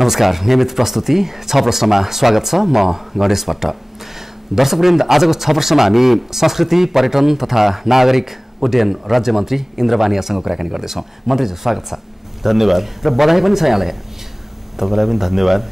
नमस्कार नियमित प्रस्तुति छ प्रश्नमा स्वागत छ म गणेश भट्ट। दर्शकवृन्द आजको छ प्रश्नमा हामी संस्कृति पर्यटन तथा नागरिक उड्डयन राज्य मन्त्री इन्द्रवानियासँग कुराकानी गर्दैछौँ। मन्त्रीज्यू स्वागत छ। धन्यवाद। र बधाई पनि छ यहाँलाई। तपाईँलाई पनि धन्यवाद।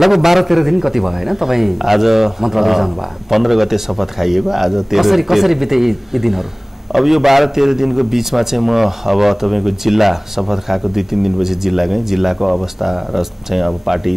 लगभग बाह्र तेह्र दिन कति भयो होइन? तपाईँ आज मन्त्रालय जानुभयो। पन्ध्र गते शपथ खाइएको आज कसरी कसरी बिते यी दिनहरू? अब यो बाह्र तेह्र दिनको बिचमा चाहिँ म अब तपाईँको जिल्ला शपथ खाएको दुई तिन दिनपछि जिल्ला गएँ। जिल्लाको अवस्था र चाहिँ अब पार्टी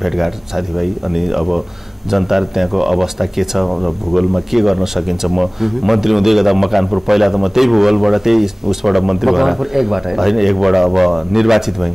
भेटघाट साथीभाइ अनि अब जनता र त्यहाँको अवस्था के छ र भूगोलमा के गर्न सकिन्छ म मन्त्री हुँदै गर्दा मकानपुर पहिला त म त्यही भूगोलबाट त्यही उसबाट मन्त्री भएर एकबाट होइन? एकबाट अब निर्वाचित भएँ।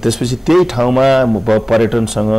त्यसपछि त्यही ठाउँमा पर्यटनसँग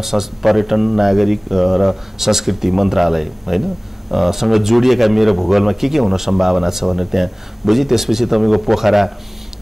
पर्यटन नागरिक र संस्कृति मन्त्रालय होइन? सँग जोडिएका मेरो भूगोलमा के के हुन सम्भावना छ भनेर त्यहाँ बुझेँ। त्यसपछि तपाईँको पोखरा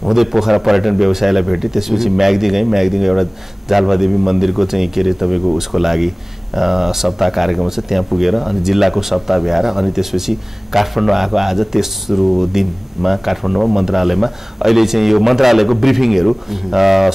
हुँदै पोखरा पर्यटन व्यवसायलाई भेटेँ त्यसपछि म्याग्दी गएँ म्याग्दीको एउटा जालपादेवी मन्दिरको चाहिँ के अरे तपाईँको उसको लागि सप्ताह कार्यक्रम छ त्यहाँ पुगेर अनि जिल्लाको सप्ताह भ्याएर अनि त्यसपछि काठमाडौँ आएको आज तेस्रो दिनमा काठमाडौँमा मन्त्रालयमा। अहिले चाहिँ यो मन्त्रालयको ब्रिफिङहरू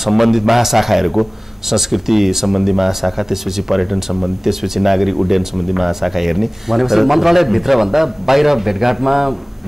सम्बन्धित महाशाखाहरूको संस्कृति सम्बन्धी महाशाखा त्यसपछि पर्यटन सम्बन्धी त्यसपछि नागरिक उड्डयन सम्बन्धी महाशाखा हेर्ने। भनेपछि तर- मन्त्रालयभित्रभन्दा बाहिर भेटघाटमा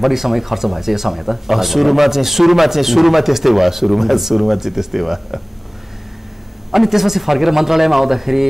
बढी समय खर्च भएछ यो समय त। सुरुमा चाहिँ सुरुमा चाहिँ सुरुमा त्यस्तै भयो सुरुमा सुरुमा चाहिँ त्यस्तै भयो। अनि त्यसपछि फर्केर मन्त्रालयमा आउँदाखेरि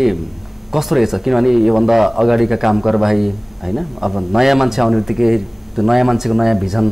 कस्तो रहेछ? किनभने योभन्दा अगाडिका काम कारबाही होइन अब नयाँ मान्छे आउने बित्तिकै त्यो नयाँ मान्छेको नयाँ भिजन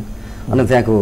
अनि त्यहाँको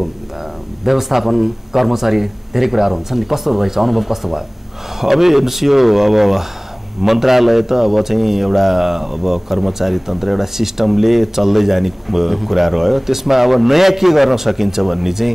व्यवस्थापन कर्मचारी धेरै कुराहरू हुन्छन् नि। कस्तो रहेछ? अनुभव कस्तो भयो? अब हेर्नुहोस् यो अब मन्त्रालय त अब चाहिँ एउटा अब कर्मचारी तन्त्र एउटा सिस्टमले चल्दै जाने कुरा रह्यो त्यसमा अब नयाँ के गर्न सकिन्छ भन्ने चाहिँ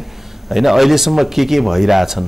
होइन अहिलेसम्म के के भइरहेछन्?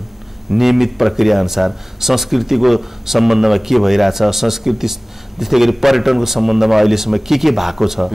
नियमित प्रक्रिया अनुसार संस्कृतिको सम्बन्धमा के भइरहेछ? संस्कृति त्यस्तै गरी पर्यटनको सम्बन्धमा अहिलेसम्म के के भएको छ?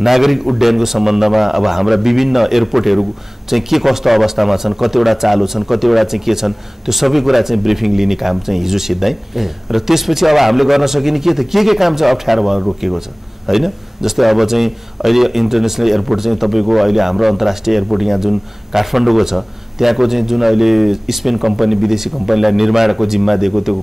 नागरिक उड्डयनको सम्बन्धमा अब हाम्रा विभिन्न एयरपोर्टहरू चाहिँ के कस्तो अवस्थामा छन् कतिवटा चालु छन् कतिवटा चाहिँ के छन् त्यो सबै कुरा चाहिँ ब्रिफिङ लिने काम चाहिँ हिजो सिद्धाएँ ए। र त्यसपछि अब हामीले गर्न सकिने के त के के काम चाहिँ अप्ठ्यारो भएर रोकिएको छ होइन जस्तै अब चाहिँ अहिले इन्टरनेसनल एयरपोर्ट चाहिँ तपाईँको अहिले हाम्रो अन्तर्राष्ट्रिय एयरपोर्ट यहाँ जुन काठमाडौँको छ त्यहाँको चाहिँ जुन अहिले स्पेन कम्पनी विदेशी कम्पनीलाई निर्माणको जिम्मा दिएको त्यो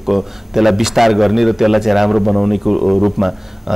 क- त्यसलाई विस्तार गर्ने र त्यसलाई चाहिँ राम्रो बनाउनेको रूपमा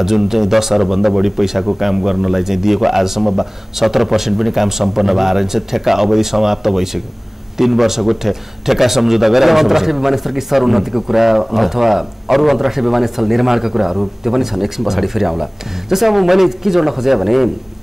जुन चाहिँ दस अरबभन्दा बढी पैसाको काम गर्नलाई चाहिँ दिएको आजसम्म सत्र पर्सेन्ट पनि काम सम्पन्न भएर चाहिँ ठेक्का अवधि समाप्त भइसक्यो। तिन वर्षको ठे ठेक्का सम्झौता गरेर अन्तर्राष्ट्रिय विमानस्थलको स्तर उन्नतिको कुरा अथवा अरू अन्तर्राष्ट्रिय विमानस्थल निर्माणका कुराहरू त्यो पनि छन् एकछिन पछाडि फेरि आउँला। जस्तै अब मैले के जोड्न खोजेँ भने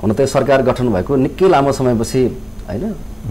हुन त सरकार गठन भएको निकै लामो समयपछि होइन?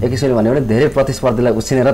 एक किसिमले भन्यो भने धेरै प्रतिस्पर्धीलाई उछिनेर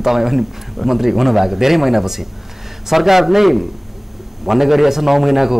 तपाईँ पनि मन्त्री हुनुभएको धेरै महिनापछि। सरकार नै भन्ने गरिएको छ नौ महिनाको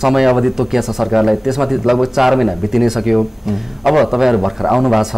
समय अवधि तोकिया छ सरकारलाई। त्यसमाथि लगभग चार महिना बिति नै सक्यो। अब तपाईँहरू भर्खर आउनु भएको छ।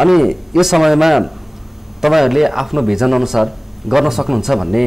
अनि यो समयमा तपाईँहरूले आफ्नो भिजन अनुसार गर्न सक्नुहुन्छ भन्ने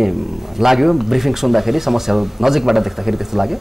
लाग्यो। ब्रिफिङ सुन्दाखेरि समस्याहरू नजिकबाट देख्दाखेरि त्यस्तो लाग्यो?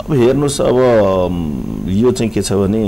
अब हेर्नुहोस् अब यो चाहिँ के छ भने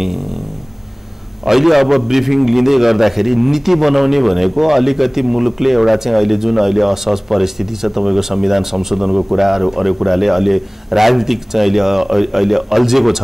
अहिले अब ब्रिफिङ लिँदै गर्दाखेरि नीति बनाउने भनेको अलिकति मुलुकले एउटा चाहिँ अहिले जुन अहिले असहज परिस्थिति छ तपाईँको संविधान संशोधनको कुरा अरू अरू कुराले अहिले राजनीतिक चाहिँ अहिले अहिले अल्झेको छ।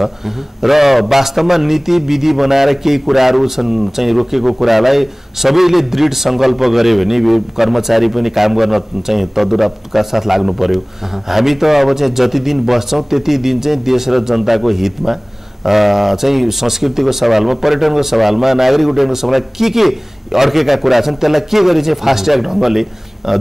र वास्तवमा नीति विधि बनाएर केही कुराहरू छन् चाहिँ रोकेको कुरालाई सबैले दृढ सङ्कल्प गऱ्यो भने कर्मचारी पनि काम गर्न चाहिँ तदुराका साथ लाग्नु पर्यो। हामी त अब चाहिँ जति दिन बस्छौँ त्यति दिन चाहिँ देश र जनताको हितमा चाहिँ संस्कृतिको सवालमा पर्यटनको सवालमा नागरिक उड्डयनको सवालमा के के अड्केका कुरा छन् त्यसलाई के गरी चाहिँ फास्ट्याग ढङ्गले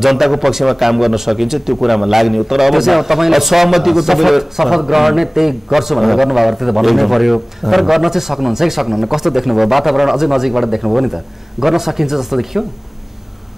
जनताको पक्षमा काम गर्न सकिन्छ त्यो कुरामा लाग्ने हो। तर अब त्यो चाहिँ अब तपाईँले अब सहमतिको तपाईँले शपथ शपथ ग्रहण नै त्यही गर्छु भनेर गर्नुभयो भने त्यो त भन्नु नै पर्यो। तर गर्न चाहिँ सक्नुहुन्छ कि सक्नुहुन्न? कस्तो देख्नुभयो? वातावरण अझै नजिकबाट देख्नुभयो नि त। गर्न सकिन्छ जस्तो देखियो।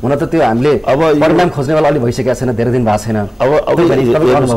हुन त त्यो हामीले अब परिणाम खोज्नेवाला अलिक भइसकेको छैन धेरै दिन भएको छैन। अब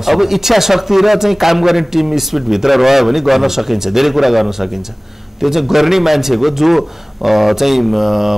अब। इच्छा शक्ति र चाहिँ काम गर्ने टिम स्पिडभित्र रह्यो भने गर्न सकिन्छ धेरै कुरा गर्न सकिन्छ। त्यो चाहिँ गर्ने मान्छेको जो चाहिँ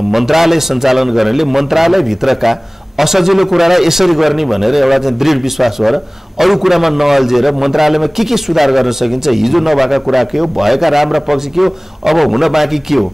मन्त्रालय सञ्चालन गर्नेले मन्त्रालयभित्रका असजिलो कुरालाई यसरी गर्ने भनेर एउटा चाहिँ दृढ विश्वास भएर अरू कुरामा नअल्झेर मन्त्रालयमा के के सुधार गर्न सकिन्छ हिजो नभएका कुरा के हो भएका राम्रा पक्ष के हो अब हुन बाँकी के हो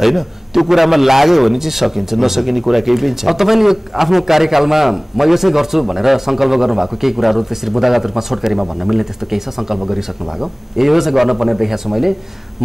होइन? त्यो कुरामा लाग्यो भने चाहिँ सकिन्छ नसकिने कुरा केही पनि अब तपाईँले यो आफ्नो कार्यकालमा म यो चाहिँ गर्छु भनेर सङ्कल्प गर्नुभएको केही कुराहरू त्यसरी बुदागत रूपमा छोटकरीमा भन्न मिल्ने त्यस्तो केही छ सङ्कल्प गरिसक्नु भएको। यो चाहिँ गर्नुपर्ने देखाएको छु मैले।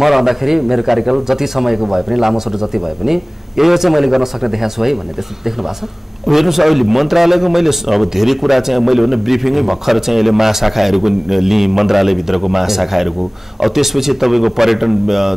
म रहँदाखेरि मेरो कार्यकाल जति समयको भए पनि लामो छोटो जति भए पनि यो चाहिँ मैले गर्न सक्ने देखाएको छु है भन्ने त्यस्तो देख्नु भएको छ। हेर्नुहोस् अहिले मन्त्रालयको मैले अब धेरै कुरा चाहिँ मैले भने ब्रिफिङै भर्खर चाहिँ अहिले महाशाखाहरूको लिएँ मन्त्रालयभित्रको महाशाखाहरूको अब त्यसपछि तपाईँको पर्यटन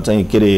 चाहिँ के अरे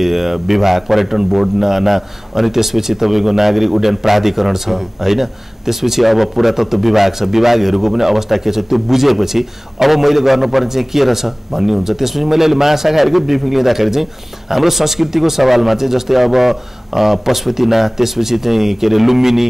विभाग पर्यटन बोर्ड ना अनि त्यसपछि तपाईँको नागरिक उड्डयन प्राधिकरण छ होइन? त्यसपछि अब पुरातत्व विभाग छ। विभागहरूको पनि अवस्था के छ त्यो बुझेपछि अब मैले गर्नुपर्ने चाहिँ के रहेछ भन्ने हुन्छ। त्यसपछि मैले अहिले महाशाखाहरूकै ब्रिफिङ लिँदाखेरि चाहिँ हाम्रो संस्कृतिको सवालमा चाहिँ जस्तै अब पशुपतिनाथ त्यसपछि चाहिँ के अरे लुम्बिनी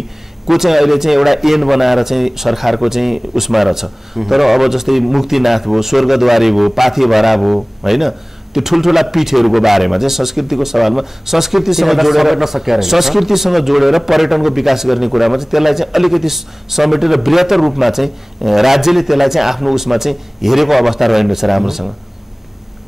को चाहिँ अहिले चाहिँ एउटा एन बनाएर चाहिँ सरकारको चाहिँ उसमा रहेछ। तर अब जस्तै मुक्तिनाथ भयो स्वर्गद्वारी भयो पाथीभरा भयो होइन त्यो ठुल्ठुला पीठहरूको बारेमा चाहिँ संस्कृतिको सवालमा संस्कृतिसँग जोडेर। संस्कृतिसँग जोडेर पर्यटनको विकास गर्ने कुरामा चाहिँ त्यसलाई चाहिँ अलिकति समेटेर बृहत्तर रूपमा चाहिँ राज्यले त्यसलाई चाहिँ आफ्नो उसमा चाहिँ हेरेको अवस्था रहेनछ राम्रोसँग।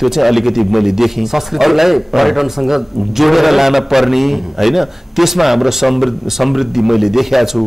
त्यो चाहिँ अलिकति मैले देखेँ। संस्कृतिलाई पर्यटनसँग जोडेर लान पर्ने होइन? त्यसमा हाम्रो समृद्धि समृद्धि मैले देखेको छु।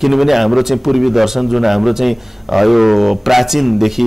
किनभने हाम्रो चाहिँ पूर्वी दर्शन जुन हाम्रो चाहिँ यो प्राचीनदेखि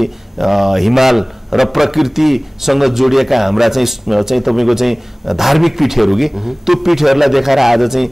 हिमाल र प्रकृतिसँग जोडिएका हाम्रा चाहिँ चाहिँ तपाईँको चाहिँ धार्मिक पीठहरू कि त्यो पीठहरूलाई देखाएर आज चाहिँ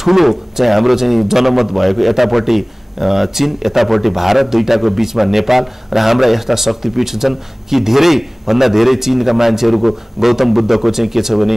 ठुलो चाहिँ हाम्रो चाहिँ जनमत भएको यतापट्टि चिन यतापट्टि भारत दुईटाको बिचमा नेपाल र हाम्रा यस्ता शक्तिपीठ छन् कि धेरैभन्दा धेरै चिनका मान्छेहरूको गौतम बुद्धको चाहिँ के छ भने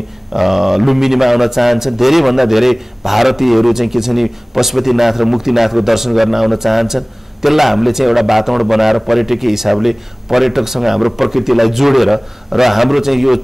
लुम्बिनीमा आउन चाहन्छन्। धेरैभन्दा धेरै भारतीयहरू चाहिँ के छ नि पशुपतिनाथ र मुक्तिनाथको दर्शन गर्न आउन चाहन्छन्। त्यसलाई हामीले चाहिँ एउटा वातावरण बनाएर पर्यटकीय हिसाबले पर्यटकसँग हाम्रो प्रकृतिलाई जोडेर र हाम्रो चाहिँ यो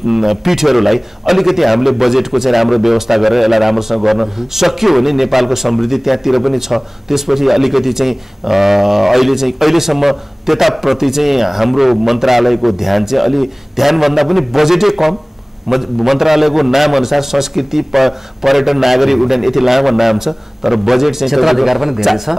पीठहरूलाई अलिकति हामीले बजेटको चाहिँ राम्रो व्यवस्था गरेर यसलाई राम्रोसँग गर्न सकियो भने नेपालको समृद्धि त्यहाँतिर पनि छ। त्यसपछि अलिकति चाहिँ अहिले चाहिँ अहिलेसम्म त्यताप्रति चाहिँ हाम्रो मन्त्रालयको ध्यान चाहिँ अलि ध्यानभन्दा पनि बजेटै कम। मन्त्रालयको नाम अनुसार संस्कृति पर्यटन नागरिक उड्डयन यति लामो नाम छ तर बजेट चाहिँ क्षेत्राधिकार पनि धेरै छ।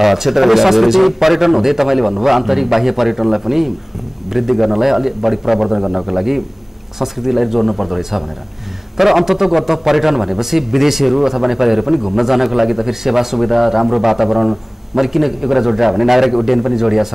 संस्कृति पर्यटन हुँदै तपाईँले भन्नुभयो आन्तरिक बाह्य पर्यटनलाई पनि वृद्धि गर्नलाई अलिक बढी प्रवर्धन गर्नको लागि संस्कृतिलाई जोड्नु पर्दो रहेछ भनेर। तर अन्ततगत पर्यटन भनेपछि विदेशीहरू अथवा नेपालीहरू पनि घुम्न जानको लागि त फेरि सेवा सुविधा राम्रो वातावरण मैले किन यो कुरा जोडिरहेको भने नागरिक उड्डयन पनि जोडिया छ।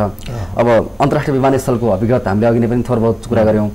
अब अन्तर्राष्ट्रिय विमानस्थलको अभिगत हामीले अघि नै पनि थोर बहुत कुरा गऱ्यौँ।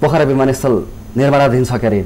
पोखरा विमानस्थल निर्माणाधीन छ के अरे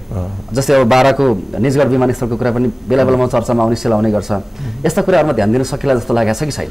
जस्तै अब बाह्रको निजगढ विमानस्थलको कुरा पनि बेला बेलामा चर्चामा आउने सेलाउने गर्छ। यस्ता कुराहरूमा ध्यान दिन सकिला जस्तो लागेको छ कि छैन?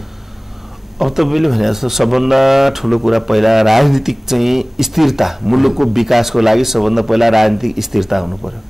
अब तपाईँले भने जस्तो सबभन्दा ठुलो कुरा पहिला राजनीतिक चाहिँ स्थिरता मुलुकको विकासको लागि सबभन्दा पहिला राजनीतिक स्थिरता हुनु पर्यो।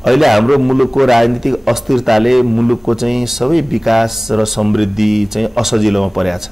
अहिले हाम्रो मुलुकको राजनीतिक अस्थिरताले मुलुकको चाहिँ सबै विकास र समृद्धि चाहिँ असजिलोमा परेको छ।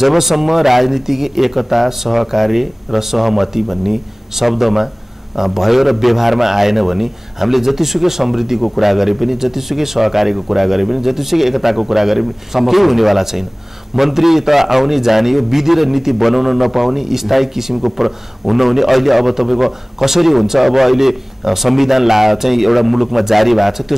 जबसम्म राजनीतिक एकता सहकार्य र सहमति भन्ने शब्दमा भयो र व्यवहारमा आएन भने हामीले जतिसुकै समृद्धिको कुरा गरे पनि जतिसुकै सहकार्यको कुरा गरे पनि जतिसुकै एकताको कुरा गरे पनि केही हुनेवाला छैन। मन्त्री त आउने जाने यो विधि र नीति बनाउन नपाउने स्थायी किसिमको प्र हुनहुने। अहिले अब तपाईँको कसरी हुन्छ? अब अहिले संविधान ला चाहिँ एउटा मुलुकमा जारी भएको छ। त्यो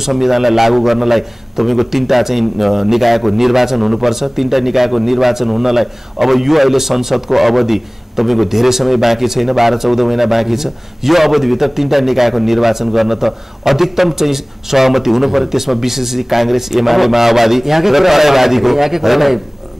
संविधानलाई लागू गर्नलाई तपाईँको तिनवटा चाहिँ निकायको निर्वाचन हुनुपर्छ। तिनवटा निकायको निर्वाचन हुनलाई अब यो अहिले संसदको अवधि तपाईँको धेरै समय बाँकी छैन बाह्र चौध महिना बाँकी छ। यो अवधिभित्र तिनवटा निकायको निर्वाचन गर्न त अधिकतम चाहिँ सहमति हुनु पर्यो त्यसमा विशेष गरी काङ्ग्रेस एमाले माओवादी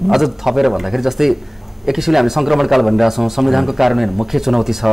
अझ थपेर भन्दाखेरि जस्तै एक किसिमले हामी सङ्क्रमणकाल भनिरहेछौँ संविधानको कार्यान्वयन मुख्य चुनौती छ।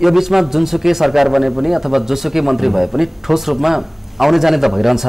यो बिचमा जुनसुकै सरकार बने पनि अथवा जुनसुकै मन्त्री भए पनि ठोस रूपमा आउने जाने त भइरहन्छ।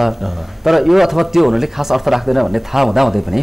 तर यो अथवा त्यो हुनुले खास अर्थ राख्दैन भन्ने थाहा हुँदा हुँदै पनि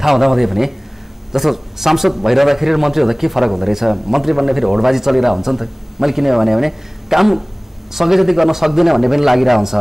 थाहा हुँदा हुँदै पनि जस्तो सांसद भइरहँदाखेरि मन्त्री हुँदा के फरक हुँदो रहेछ? मन्त्री बन्ने फेरि होडबाजी चलिरहेको हुन्छ नि त। मैले किन भने भने काम सके जति गर्न सक्दिनँ भन्ने पनि लागिरहेको हुन्छ।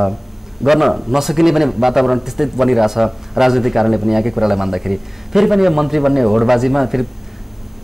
गर्न नसकिने पनि वातावरण त्यस्तै बनिरहेछ। राजनीतिक कारणले पनि यहाँकै कुरालाई मान्दाखेरि। फेरि पनि यो मन्त्री बन्ने होडबाजीमा फेरि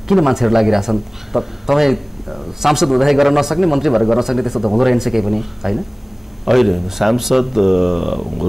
किन मान्छेहरू लागिरहेछन्? त तपाईँ सांसद हुँदाखेरि गर्न नसक्ने मन्त्री भएर गर्न सक्ने त्यस्तो त हुँदो रहेछ केही पनि होइन? होइन होइन सांसद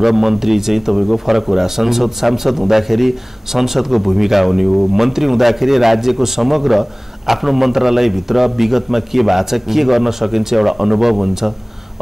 र मन्त्री चाहिँ तपाईँको फरक कुरा। संसद सांसद हुँदाखेरि संसदको भूमिका हुने हो। मन्त्री हुँदाखेरि राज्यको समग्र आफ्नो मन्त्रालयभित्र विगतमा के भएको छ के गर्न सकिन्छ एउटा अनुभव हुन्छ।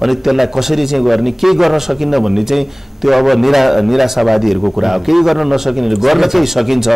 अनि त्यसलाई कसरी चाहिँ गर्ने केही गर्न सकिन्न भन्ने चाहिँ त्यो अब निरा निराशावादीहरूको कुरा हो। केही गर्न नसकिने गर्न चाहिँ सकिन्छ।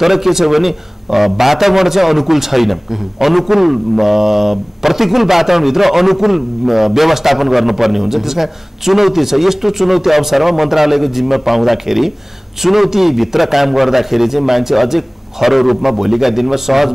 तर के छ भने वातावरण चाहिँ अनुकूल छैन। अनुकूल प्रतिकूल वातावरणभित्र अनुकूल व्यवस्थापन गर्नुपर्ने हुन्छ। त्यस कारण चुनौती छ। यस्तो चुनौती अवसरमा मन्त्रालयको जिम्मा पाउँदाखेरि चुनौतीभित्र काम गर्दाखेरि चाहिँ मान्छे अझै खरो रूपमा भोलिका दिनमा सहज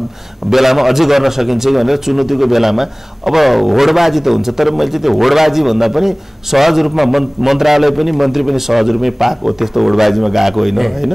बेलामा अझै गर्न सकिन्छ कि भनेर चुनौतीको बेलामा अब होडबाजी त हुन्छ तर मैले चाहिँ त्यो होडबाजी भन्दा पनि सहज रूपमा मन् मन्त्रालय पनि मन्त्री पनि सहज रूपमै पाएको त्यस्तो होडबाजीमा गएको होइन होइन?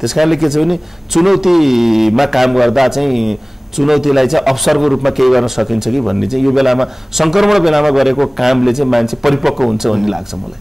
त्यस कारणले के छ भने चुनौतीमा काम गर्दा चाहिँ चुनौतीलाई चाहिँ अवसरको रूपमा केही गर्न सकिन्छ कि भन्ने चाहिँ यो बेलामा सङ्क्रमण बेलामा गरेको कामले चाहिँ मान्छे परिपक्व हुन्छ भन्ने लाग्छ मलाई।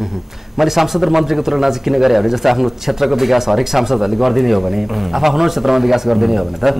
मैले सांसद र मन्त्रीको तुलना चाहिँ किन गरेँ भने जस्तै आफ्नो क्षेत्रको विकास हरेक सांसदहरूले गरिदिने हो भने आफ्नो क्षेत्रमा विकास गरिदिने हो भने त।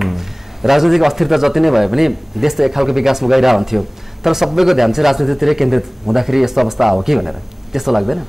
राजनीतिक अस्थिरता जति नै भए पनि देश त एक खालको विकासमा गइरहेको हुन्थ्यो तर सबैको ध्यान चाहिँ राजनीतितिरै केन्द्रित हुँदाखेरि यस्तो अवस्था हो कि भनेर। त्यस्तो लाग्दैन?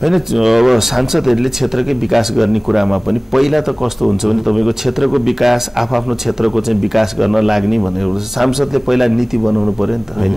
होइन अब सांसदहरूले क्षेत्रकै विकास गर्ने कुरामा पनि पहिला त कस्तो हुन्छ भने तपाईँको क्षेत्रको विकास आफ्नो क्षेत्रको चाहिँ विकास गर्न लाग्ने भनेर सांसदले पहिला नीति बनाउनु पऱ्यो नि त होइन?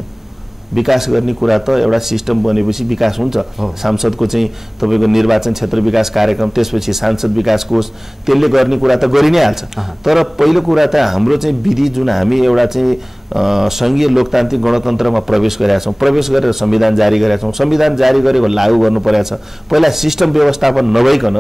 विकास गर्ने कुरा त एउटा सिस्टम बनेपछि विकास हुन्छ। सांसदको चाहिँ तपाईँको निर्वाचन क्षेत्र विकास कार्यक्रम त्यसपछि सांसद विकास कोष त्यसले गर्ने कुरा त गरि नै हाल्छ। तर पहिलो कुरा त हाम्रो चाहिँ विधि जुन हामी एउटा चाहिँ सङ्घीय लोकतान्त्रिक गणतन्त्रमा प्रवेश गरेका छौँ प्रवेश गरेर संविधान जारी गरेका छौँ संविधान जारी गरेको लागू गर्नु परेको छ पहिला सिस्टम व्यवस्थापन नभइकन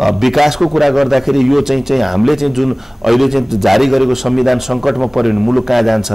विकासको कुरा गर्दाखेरि यो चाहिँ चाहिँ हामीले चाहिँ जुन अहिले चाहिँ जारी गरेको संविधान सङ्कटमा पऱ्यो भने मुलुक कहाँ जान्छ?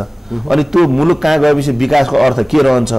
अनि त्यो मुलुक कहाँ गएपछि विकासको अर्थ के रहन्छ?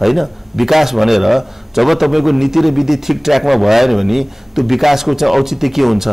होइन? विकास भनेर जब तपाईँको नीति र विधि ठिक ट्र्याकमा भएन भने त्यो विकासको चाहिँ औचित्य के हुन्छ?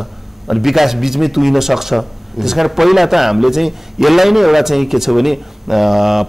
अनि विकास बिचमै तुहिन सक्छ। त्यस कारण पहिला त हामीले चाहिँ यसलाई नै एउटा चाहिँ के छ भने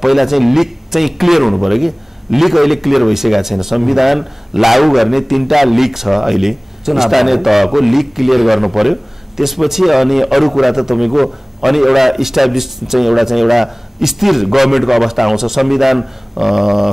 पहिला चाहिँ लिक चाहिँ क्लियर हुनु पऱ्यो कि? लिक अहिले क्लियर भइसकेको छैन। संविधान लागू गर्ने तिनवटा लिक छ अहिले। स्थानीय। तहको लिक क्लियर गर्नु पर्यो। त्यसपछि अनि अरू कुरा त तपाईँको अनि एउटा इस्टाब्लिस चाहिँ एउटा चाहिँ एउटा स्थिर गभर्मेन्टको अवस्था आउँछ। संविधान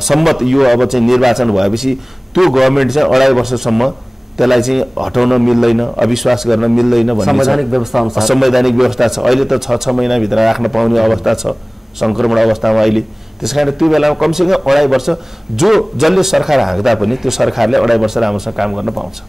सम्मत यो अब चाहिँ निर्वाचन भएपछि त्यो गभर्मेन्ट चाहिँ अढाई वर्षसम्म त्यसलाई चाहिँ हटाउन मिल्दैन अविश्वास गर्न मिल्दैन भन्ने। संवैधानिक व्यवस्था संवैधानिक व्यवस्था छ। अहिले त छ छ महिनाभित्र राख्न पाउने अवस्था छ सङ्क्रमण अवस्थामा अहिले। त्यस कारण त्यो बेलामा कमसेकम अढाई वर्ष जो जसले सरकार हाँक्दा पनि त्यो सरकारले अढाई वर्ष राम्रोसँग काम गर्न पाउँछ।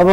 अब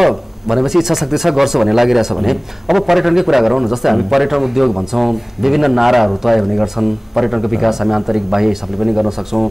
भनेपछि इच्छा शक्ति छ गर्छु भन्ने लागिरहेछ भने अब पर्यटनकै कुरा गरौँ न जस्तै हामी पर्यटन उद्योग भन्छौँ विभिन्न नाराहरू तय हुने गर्छन् पर्यटनको विकास हामी आन्तरिक बाह्य हिसाबले पनि गर्न सक्छौँ।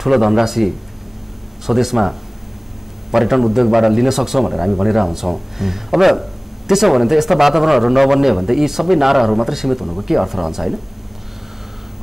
ठुलो धनराशि स्वदेशमा पर्यटन उद्योगबाट लिन सक्छौँ भनेर हामी भनिरहेको हुन्छौँ। अब त्यसो भने त यस्ता वातावरणहरू नबन्ने हो भने त यी सबै नाराहरू मात्रै सीमित हुनुको के अर्थ रहन्छ होइन?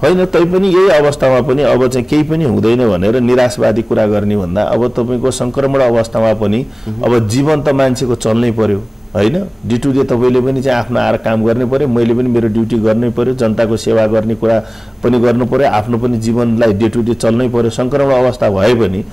होइन तैपनि यही अवस्थामा पनि अब चाहिँ केही पनि हुँदैन भनेर निराशवादी कुरा गर्ने भन्दा अब तपाईँको सङ्क्रमण अवस्थामा पनि अब जीवन त मान्छेको चल्नै पर्यो होइन? डे टु डे तपाईँले पनि चाहिँ आफ्नो आएर काम गर्नै पर्यो मैले पनि मेरो ड्युटी गर्नै पर्यो जनताको सेवा गर्ने कुरा पनि गर्नु पर्यो आफ्नो पनि जीवनलाई डे टु डे चल्नै पर्यो सङ्क्रमण अवस्था भए पनि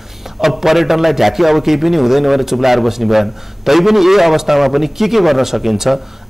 अब पर्यटनलाई ढ्याकी अब केही पनि हुँदैन भनेर चुप्लाएर बस्ने भएन। तैपनि यही अवस्थामा पनि के के गर्न सकिन्छ?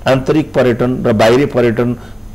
आन्तरिक पर्यटन र बाहिरी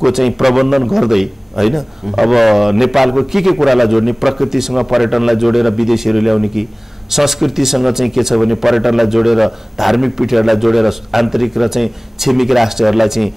पर्यटनको चाहिँ प्रबन्धन गर्दै होइन? अब नेपालको के के कुरालाई जोड्ने प्रकृतिसँग पर्यटनलाई जोडेर विदेशीहरू ल्याउने कि संस्कृतिसँग चाहिँ के छ भने पर्यटनलाई जोडेर धार्मिक पीठहरूलाई जोडेर आन्तरिक र चाहिँ छिमेकी राष्ट्रहरूलाई चाहिँ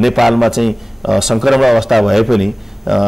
नेपालमा चाहिँ सङ्क्रमण अवस्था भए पनि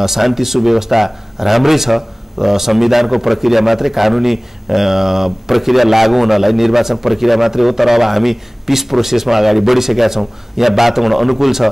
शान्ति सुव्यवस्था राम्रै छ संविधानको प्रक्रिया मात्रै कानुनी प्रक्रिया लागू हुनलाई निर्वाचन प्रक्रिया मात्रै हो तर अब हामी पिस प्रोसेसमा अगाडि बढिसकेका छौँ। यहाँ वातावरण अनुकूल छ।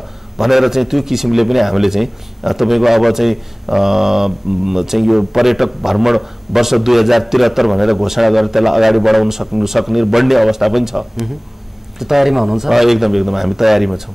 भनेर चाहिँ त्यो किसिमले पनि हामीले चाहिँ तपाईँको अब चाहिँ चाहिँ यो पर्यटक भ्रमण वर्ष दुई हजार त्रिहत्तर भनेर घोषणा गरेर त्यसलाई अगाडि बढाउन सक्नु सक्ने बढ्ने अवस्था पनि छ त्यो तयारीमा हुनुहुन्छ एकदम एकदम हामी तयारीमा छौँ।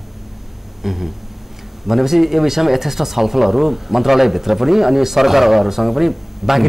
भनेपछि यो विषयमा यथेष्ट छलफलहरू मन्त्रालयभित्र पनि अनि सरकारहरूसँग पनि।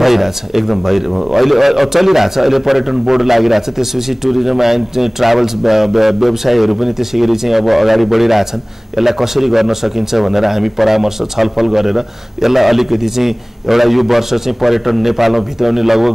भइरहेछ एकदम भइ अहिले चलिरहेछ अहिले पर्यटन बोर्ड लागिरहेछ त्यसपछि टुरिज्म एन्ड ट्राभल्स व्य- व्य- व्यवसायहरू पनि त्यसै गरी चाहिँ अब अगाडि बढिरहेछन्। यसलाई कसरी गर्न सकिन्छ भनेर हामी परामर्श छलफल गरेर यसलाई अलिकति चाहिँ एउटा यो वर्ष चाहिँ पर्यटन नेपालमा भित्राउने लगभग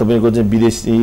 तपाईँको चाहिँ विदेशी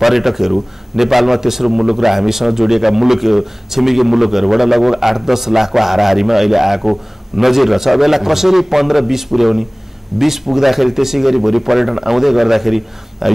पर्यटकहरू नेपालमा तेस्रो मुलुक र हामीसँग जोडिएका मुलुक छिमेकी मुलुकहरूबाट लगभग आठ दस लाखको हाराहारीमा अहिले आएको नजिर रहेछ अब यसलाई कसरी पन्ध्र बिस पुर्याउने? बिस पुग्दाखेरि त्यसै गरी भोलि पर्यटन आउँदै गर्दाखेरि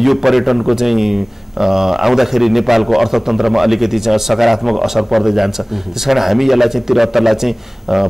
यो पर्यटनको चाहिँ आउँदाखेरि नेपालको अर्थतन्त्रमा अलिकति चाहिँ सकारात्मक असर पर्दै जान्छ। त्यस कारण हामी यसलाई चाहिँ त्रिहत्तरलाई चाहिँ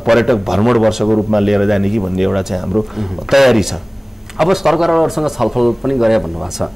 पर्यटक भ्रमण वर्षको रूपमा लिएर जाने कि भन्ने एउटा चाहिँ हाम्रो तयारी छ। अब सरकारवालाहरूसँग छलफल पनि गरे भन्नुभएको छ।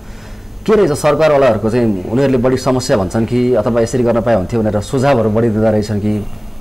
के रहेछ सरकारवालाहरूको चाहिँ उनीहरूले बढी समस्या भन्छन् कि अथवा यसरी गर्न पाए हुन्थ्यो भनेर सुझावहरू बढी दिँदा रहेछन् कि?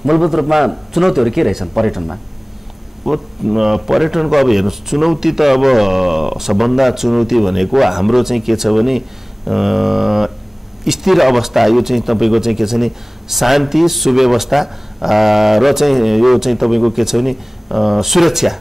मूलभूत रूपमा चुनौतीहरू के रहेछन् पर्यटनमा? पर्यटनको अब हेर्नुहोस् चुनौती त अब सबभन्दा चुनौती भनेको हाम्रो चाहिँ के छ भने स्थिर अवस्था यो चाहिँ तपाईँको चाहिँ के छ भने शान्ति सुव्यवस्था र चाहिँ यो चाहिँ तपाईँको के छ भने सुरक्षा।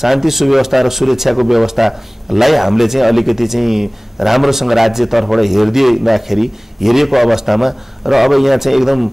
शान्ति सुव्यवस्था र सुरक्षाको व्यवस्थालाई हामीले चाहिँ अलिकति चाहिँ राम्रोसँग राज्यतर्फबाट हेरिदिँदाखेरि हेरिएको अवस्थामा र अब यहाँ चाहिँ एकदम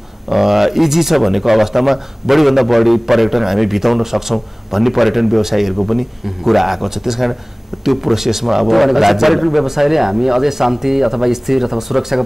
इजी छ भनेको अवस्थामा बढीभन्दा बढी पर्यटन हामी भित्राउन सक्छौँ भन्ने पर्यटन व्यवसायीहरूको पनि कुरा आएको छ। त्यस कारण त्यो प्रोसेसमा अब पर्यटन व्यवसायले हामी अझै शान्ति अथवा स्थिर अथवा सुरक्षाको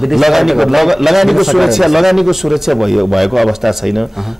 विदेशी लगानीको लगानीको सुरक्षा। लगानीको सुरक्षा भयो भएको अवस्था छैन।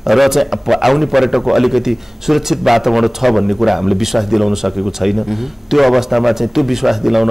र चाहिँ आउने पर्यटकको अलिकति सुरक्षित वातावरण छ भन्ने कुरा हामीले विश्वास दिलाउन सकेको छैन। त्यो अवस्थामा चाहिँ त्यो विश्वास दिलाउन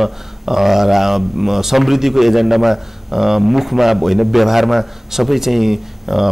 समृद्धिको एजेन्डामा मुखमा होइन व्यवहारमा सबै चाहिँ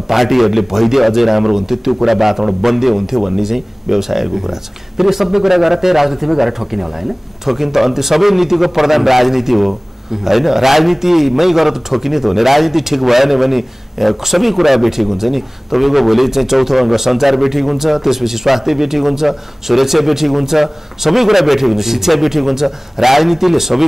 पार्टीहरूले भइदिए अझै राम्रो हुन्थ्यो त्यो कुरा वातावरण बन्दै हुन्थ्यो भन्ने चाहिँ व्यवसायहरूको कुरा छ। फेरि सबै कुरा गरेर त्यही राजनीतिमै गएर ठोकिने होला होइन? ठोकिन त अन्त्य सबै नीतिको प्रधान राजनीति हो। होइन? राजनीतिमै गएर त ठोकिने त हो नि राजनीति ठिक भएन भने सबै कुरा बेठिक हुन्छ नि। तपाईँको भोलि चाहिँ चौथो अङ्ग सञ्चार बेठिक हुन्छ त्यसपछि स्वास्थ्य बेठिक हुन्छ सुरक्षा बेठिक हुन्छ सबै कुरा बेठिक हुन्छ शिक्षा बेठिक हुन्छ। राजनीतिले सबै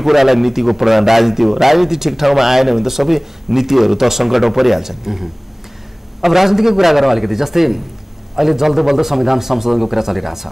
कुरालाई नीतिको प्रधान राजनीति हो। राजनीति ठिक ठाउँमा आएन भने त सबै नीतिहरू त सङ्कटमा परिहाल्छन्। अब राजनीतिकै कुरा गरौँ अलिकति। जस्तै अहिले जल्दो बल्दो संविधान संशोधनको कुरा चलिरहेछ।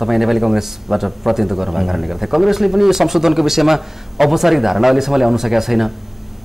तपाईँ नेपाली कङ्ग्रेसबाट प्रतिनिधित्व गर्नुभएको कारणले गर्दा कङ्ग्रेसले पनि यो संशोधनको विषयमा औपचारिक धारणा अहिलेसम्म ल्याउन सकेका छैन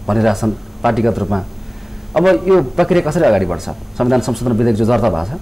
भनिरहेछन् पार्टीगत रूपमा। अब यो प्रक्रिया कसरी अगाडि बढ्छ? संविधान संशोधन विधेयक जो दर्ता भएको छ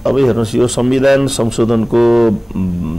अब हेर्नुहोस् यो संविधान संशोधनको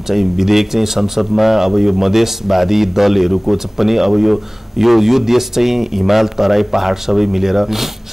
चाहिँ विधेयक चाहिँ संसदमा अब यो मधेसवादी दलहरूको पनि अब यो यो यो देश चाहिँ हिमाल तराई पहाड सबै मिलेर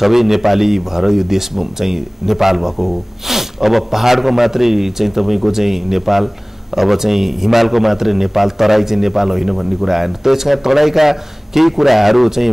सबै नेपाली भएर यो देश चाहिँ नेपाल भएको हो। अब पहाडको मात्रै चाहिँ तपाईँको चाहिँ नेपाल अब चाहिँ हिमालको मात्रै नेपाल तराई चाहिँ नेपाल होइन भन्ने कुरा आएन। त्यस कारण तराईका केही कुराहरू चाहिँ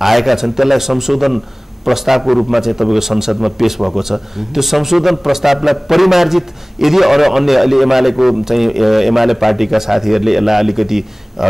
आएका छन्। त्यसलाई संशोधन प्रस्तावको रूपमा चाहिँ तपाईँको संसदमा पेश भएको छ। त्यो संशोधन प्रस्तावलाई परिमार्जित यदि अरू अन्य अहिले एमालेको चाहिँ एमाले पार्टीका साथीहरूले यसलाई अलिकति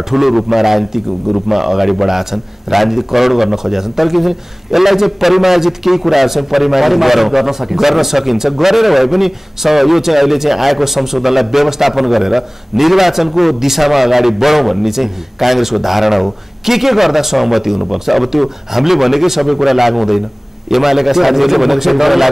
ठुलो रूपमा राजनीतिक रूपमा अगाडि बढाएका छन् राजनीतिकरण गर्न खोजेका छन् तर के यसलाई चाहिँ परिमार्जित केही कुराहरू चाहिँ परिमार्जित परिमार्जित गरौँ गर्न सकिन्छ। गर्न सकिन्छ। गरेर भए पनि स- यो चाहिँ अहिले चाहिँ आएको संशोधनलाई व्यवस्थापन गरेर निर्वाचनको दिशामा अगाडि बढौँ भन्ने चाहिँ काङ्ग्रेसको धारणा हो। के के गर्दा सहमति हुनुपर्छ? अब त्यो हामीले भनेकै सबै कुरा लागु हुँदैन। एमालेका साथीहरूले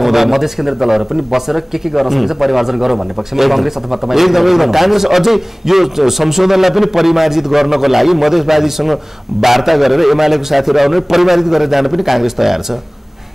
हुँदैन। मधेस केन्द्रित दलहरू पनि बसेर के के गर्न सकिन्छ परिमार्जन गरौँ भन्ने पक्षमा कङ्ग्रेस अथवा तपाईँ एकदम एकदम। काङ्ग्रेस अझै यो संशोधनलाई पनि परिमार्जित गर्नको लागि मधेसवादीसँग वार्ता गरेर एमालेको साथीहरू आउनु परिमार्जित गरेर जान पनि काङ्ग्रेस तयार छ।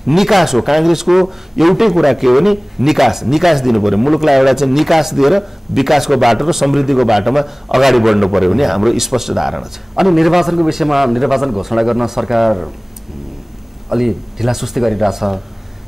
निकास हो। काङ्ग्रेसको एउटै कुरा के हो भने निकास। निकास दिनु पर्यो मुलुकलाई एउटा चाहिँ निकास दिएर विकासको बाटो र समृद्धिको बाटोमा अगाडि बढ्नु पर्यो भने हाम्रो स्पष्ट धारणा छ। अनि निर्वाचनको विषयमा निर्वाचन घोषणा गर्न सरकार अलि ढिला सुस्ती गरिरहेछ।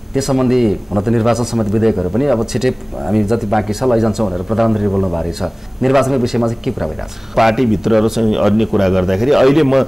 त्यस सम्बन्धी हुन त निर्वाचन सम्बन्धी विधेयकहरू पनि अब छिटै हामी जति बाँकी छ लैजान्छौँ भनेर प्रधानमन्त्रीले बोल्नु भएको रहेछ निर्वाचनको विषयमा चाहिँ के कुरा भइरहेछ? पार्टीभित्र र चाहिँ अन्य कुरा गर्दाखेरि अहिले म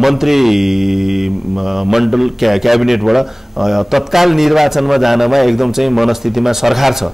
मन्त्री मण्डल क्या क्याबिनेटबाट तत्काल निर्वाचनमा जानमा एकदम चाहिँ मनस्थितिमा सरकार छ।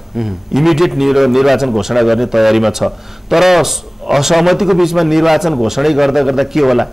इमिडिएट निर् निर्वाचन घोषणा गर्ने तयारीमा छ। तर असहमतिको बिचमा निर्वाचन घोषणै गर्दा गर्दा के होला?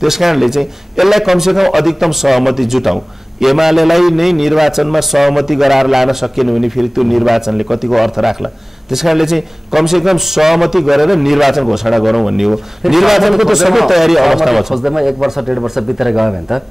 त्यस कारणले चाहिँ यसलाई कमसेकम अधिकतम सहमति जुटाउँ। एमालेलाई नै निर्वाचनमा सहमति गराएर लान सकिएन भने फेरि त्यो निर्वाचनले कतिको अर्थ राख्ला। त्यस कारणले चाहिँ कमसेकम सहमति गरेर निर्वाचन घोषणा गरौँ भन्ने हो। निर्वाचनको त सबै तयारी अवस्थामा छ। एक वर्ष डेढ वर्ष बितेर गयो भने त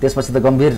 त्यसपछि त गम्भीर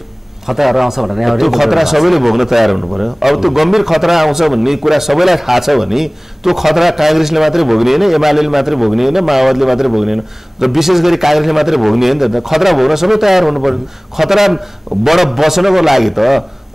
खतराहरू आउँछ भनेर त्यो खतरा सबैले भोग्न तयार हुनु पर्यो। अब त्यो गम्भीर खतरा आउँछ भन्ने कुरा सबैलाई थाहा छ भने त्यो खतरा काङ्ग्रेसले मात्रै भोग्ने होइन एमाले मात्रै भोग्ने होइन माओवादीले मात्रै भोग्ने होइन। र विशेष गरी काङ्ग्रेसले मात्रै भोग्ने होइन त खतरा भोग्न सबै तयार हुनु पर्यो। खतराबाट बच्नको लागि त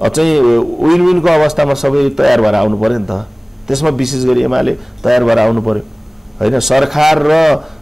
चाहिँ विन विनको अवस्थामा सबै तयार भएर आउनु पर्यो नि त। त्यसमा विशेष गरी एमाले तयार भएर आउनु पर्यो। होइन सरकार र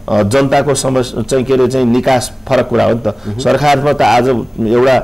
जनताको समस्या चाहिँ के अरे चाहिँ निकास फरक कुरा हो नि त। सरकारमा त आज एउटा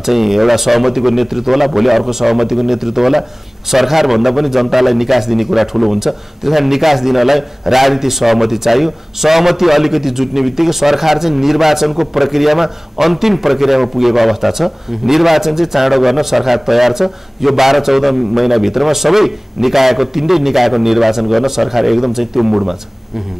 चाहिँ एउटा सहमतिको नेतृत्व होला भोलि अर्को सहमतिको नेतृत्व होला। सरकारभन्दा पनि जनतालाई निकास दिने कुरा ठुलो हुन्छ। त्यस कारण निकास दिनलाई राजनीतिक सहमति चाहियो। सहमति अलिकति जुट्ने बित्तिकै सरकार चाहिँ निर्वाचनको प्रक्रियामा अन्तिम प्रक्रियामा पुगेको अवस्था छ। निर्वाचन चाहिँ चाँडो गर्न सरकार तयार छ। यो बाह्र चौध महिनाभित्रमा सबै निकायको तिनटै निकायको निर्वाचन गर्न सरकार एकदम चाहिँ त्यो मुडमा छ।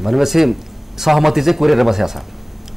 भनेपछि सहमति चाहिँ कुरेर बसेको छ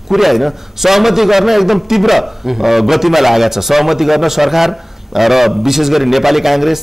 कुरै होइन। सहमति गर्न एकदम तीव्र गतिमा लागेको छ। सहमति गर्न सरकार र विशेष गरी नेपाली काङ्ग्रेस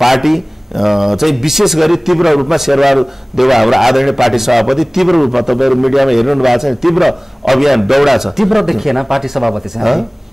पार्टी चाहिँ विशेष गरी तीव्र रूपमा शेरबहादुर देउवा हाम्रो आदरणीय पार्टी सभापति तीव्र रूपमा तपाईँहरू मिडियामा हेरिरहनु भएको छ तीव्र अभियान दौडा छ। तीव्र देखिएन पार्टी सभापति?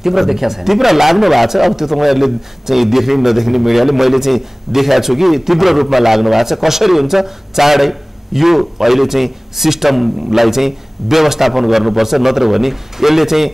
तीव्र देखिया छैन। तीव्र लाग्नु भएको छ। अब त्यो तपाईँहरूले चाहिँ देख्ने नदेख्ने मिडियाले मैले चाहिँ देखाएको छु कि तीव्र रूपमा लाग्नु भएको छ। कसरी हुन्छ? चाँडै। यो अहिले चाहिँ सिस्टमलाई चाहिँ व्यवस्थापन गर्नुपर्छ नत्र भने यसले चाहिँ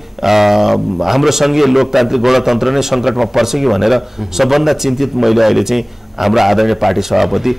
हाम्रो सङ्घीय लोकतान्त्रिक गणतन्त्र नै सङ्कटमा पर्छ कि भनेर सबभन्दा चिन्तित मैले अहिले चाहिँ हाम्रो आदरणीय पार्टी सभापति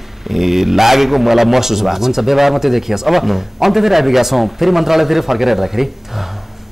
लागेको मलाई महसुस भएको हुन्छ व्यवहारमा त्यो देखियोस्। अब अन्त्यतिर आइपुगेका छौँ फेरि मन्त्रालयतिर फर्केर हेर्दाखेरि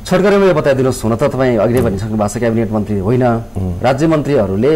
छोटकरीमा यो बताइदिनुहोस् हुन त तपाईँ अघि भनिसक्नु भएको छ क्याबिनेट मन्त्री होइन। राज्य मन्त्रीहरूले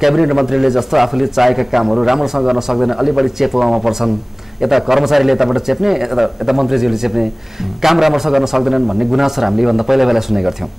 क्याबिनेट मन्त्रीले जस्तो आफूले चाहेका कामहरू राम्रोसँग गर्न सक्दैन अलि बढी चेपुवामा पर्छन्। यता कर्मचारीले यताबाट चेप्ने यता यता मन्त्रीज्यूले चेप्ने काम राम्रोसँग गर्न सक्दैनन् भन्ने गुनासोहरू हामीले योभन्दा पहिला पहिला सुन्ने गर्थ्यौँ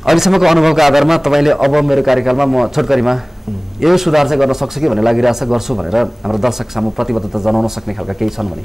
अहिलेसम्मको अनुभवको आधारमा तपाईँले अब मेरो कार्यकालमा म छोटकरीमा यो सुधार चाहिँ गर्न सक्छु कि भन्ने लागिरहेछ गर्छु भनेर हाम्रो दर्शक सामु प्रतिबद्धता जनाउन सक्ने खालका केही छन् भने।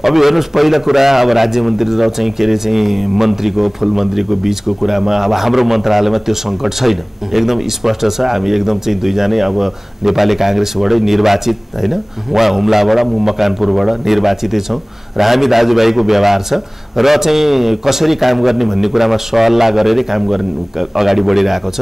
अब हेर्नुहोस् पहिला कुरा अब राज्य मन्त्री र चाहिँ के अरे चाहिँ मन्त्रीको फुल मन्त्रीको बिचको कुरामा अब हाम्रो मन्त्रालयमा त्यो सङ्कट छैन। एकदम स्पष्ट छ। हामी एकदम चाहिँ दुईजनै अब नेपाली काङ्ग्रेसबाटै निर्वाचित होइन? उहाँ हुम्लाबाट म मकानपुरबाट निर्वाचितै छौँ र हामी दाजुभाइको व्यवहार छ र चाहिँ कसरी काम गर्ने भन्ने कुरामा सल्लाह गरेरै काम गर्ने अगाडि बढिरहेको छ।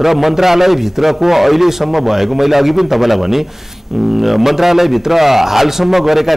र मन्त्रालयभित्रको अहिलेसम्म भएको मैले अघि पनि तपाईँलाई भने मन्त्रालयभित्र हालसम्म गरेका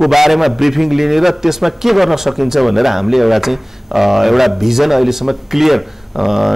गतिविधिहरूको बारेमा ब्रिफिङ लिने र त्यसमा के गर्न सकिन्छ भनेर हामीले एउटा चाहिँ एउटा भिजन अहिलेसम्म क्लियर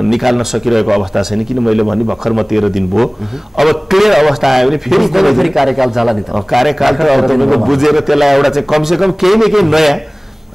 निकाल्न सकिरहेको अवस्था छैन किन मैले भने भर्खर म तेह्र दिन भयो। अब क्लियर अवस्था आयो भने फेरि कार्यकाल जाला नि कार्यकाल त अब तपाईँको बुझेर त्यसलाई एउटा चाहिँ कमसेकम केही न केही नयाँ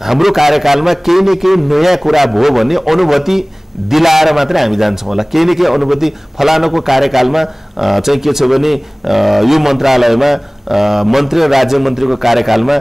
हाम्रो कार्यकालमा केही न केही नयाँ कुरा भयो भन्ने अनुभूति दिलाएर मात्रै हामी जान्छौँ होला। केही न केही अनुभूति फलानुको कार्यकालमा चाहिँ के छ भने यो मन्त्रालयमा मन्त्री र राज्य मन्त्रीको कार्यकालमा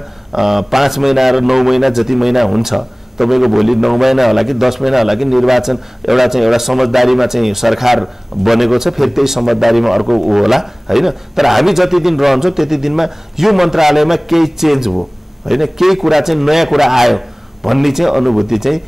पाँच महिना र नौ महिना जति महिना हुन्छ तपाईँको भोलि नौ महिना होला कि दस महिना होला कि निर्वाचन एउटा चाहिँ एउटा समझदारीमा चाहिँ सरकार बनेको छ फेरि त्यही समझदारीमा अर्को ऊ होला होइन? तर हामी जति दिन रहन्छौँ त्यति दिनमा यो मन्त्रालयमा केही चेन्ज भयो। होइन केही कुरा चाहिँ नयाँ कुरा आयो भन्ने चाहिँ अनुभूति चाहिँ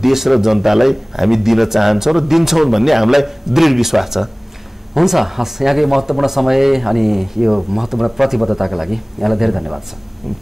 देश र जनतालाई हामी दिन चाहन्छौँ र दिन्छौँ भन्ने हामीलाई दृढ विश्वास छ। हुन्छ हस् यहाँको महत्त्वपूर्ण समय अनि यो महत्त्वपूर्ण प्रतिबद्धताको लागि यहाँलाई धेरै धन्यवाद छ।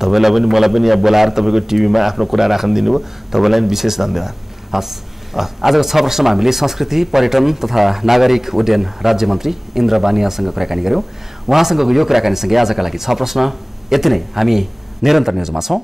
तपाईँलाई पनि मलाई पनि यहाँ बोलाएर तपाईँको टिभीमा आफ्नो कुरा राख्न दिनुभयो। तपाईँलाई पनि विशेष धन्यवाद। हस्। हस्। आजको छ प्रश्नमा हामीले संस्कृति पर्यटन तथा नागरिक उड्डयन राज्य मन्त्री इन्द्र बानियासँग कुराकानी गऱ्यौँ उहाँसँगको यो कुराकानीसँगै आजका लागि छ प्रश्न। यति नै हामी निरन्तर न्युजमा छौँ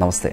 नमस्ते